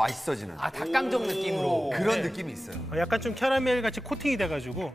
맛있어지는 아 닭강정 느낌으로. 그런 느낌이 있어요. 어, 약간 좀 캐러멜 같이 코팅이 돼가지고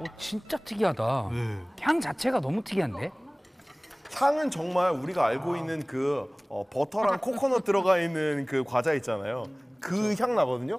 오, 진짜 특이하다. 향 자체가 너무 특이한데? 향은 정말 우리가 알고 있는 그 어, 버터랑 코코넛 들어가 있는 그 과자 있잖아요. 그 향 나거든요.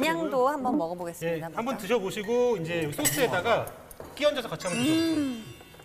그냥도 한번 예, 먹어보겠습니다. 한번 드셔보시고 이제 소스에다가 끼얹어서 같이 한번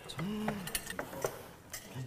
드셔보세요.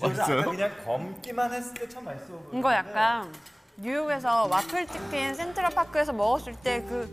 맛있어요? 그냥 검기만 했을 때 참 맛있어 보여. 이거 약간 뉴욕에서 와플 치킨 센트럴 파크에서 먹었을 때 그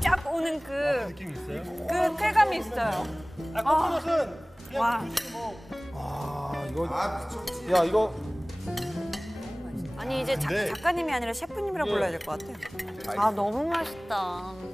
쫙 오는 그, 느낌이 있어요. 그 쾌감이 있어요. 아 코코넛은 그냥 와. 아 이거 야 이거 아니 이제 작, 작가님이 아니라 셰프님이라 불러야 될 것 같아요. 아 너무 맛있다.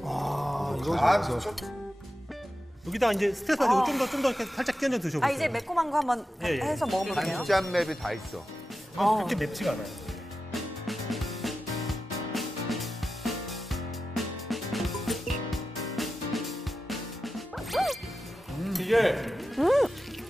아 이거 여기다 이제 스트레스 받고 좀더 좀더 이렇게 살짝 끼얹어 드셔보세요. 아 이제 매콤한 거 한번 예, 예. 해서 먹어볼게요. 단짠 맵이 다 있어. 아, 그렇게 맵지가 않아요.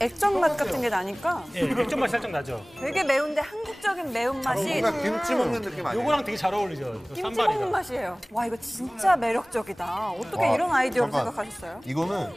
액젓 맛 같은 게 나니까 예, 액젓 맛이 살짝 나죠. 되게 매운데 한국적인 매운 맛이 뭔가 김치 먹는 느낌 아니에요? 요거랑 되게 잘 어울리죠. 요 김치 쌈발이랑. 먹는 맛이에요. 와 이거 진짜 매력적이다. 어떻게 이런 아이디어를 생각하셨어요? 이거는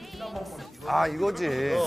아 이거지.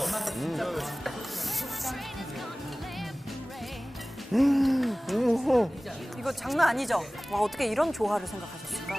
이거 장난 아니죠? 와 어떻게 이런 조화를 생각하셨을까?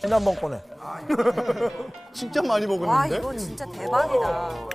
지난번 거네. 진짜 많이 와 먹었는데. 이거 진짜 대박이다.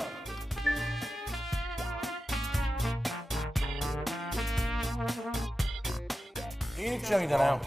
개인 취향이잖아요.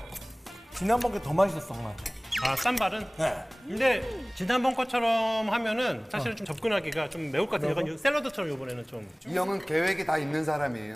지난번 게 더 맛있었던 것 같아. 아 쌈발은? 네. 근데 지난번 것처럼 하면은 사실은 좀 접근하기가 좀 매울 것 같아요. 약간 샐러드처럼 이번에는 좀. 이 형은 계획이 다 있는 사람이에요.